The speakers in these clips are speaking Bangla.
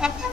Ha ha ha!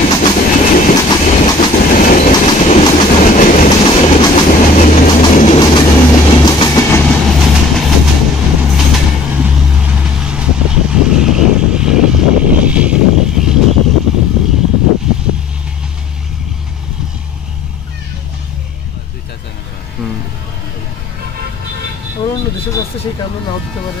অন্য দেশে যাচ্ছে সেই কারণে নাও দিতে পারে?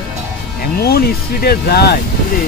এমন স্পিডে যায়। রে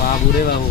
বাবু রে বাবু।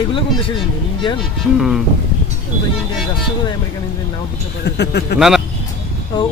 এগুলো কোন দেশের ইঞ্জিন ইন্ডিয়ান ইন্ডিয়ান যাচ্ছে আমেরিকান ইঞ্জিন নাও দিতে পারে। না না।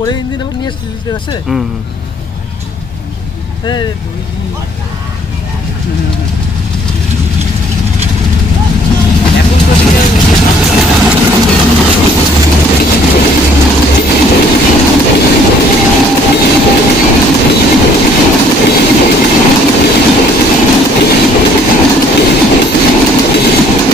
ওরে ইঞ্জিন আবার নিয়ে আসছে আছে? হ্যাঁ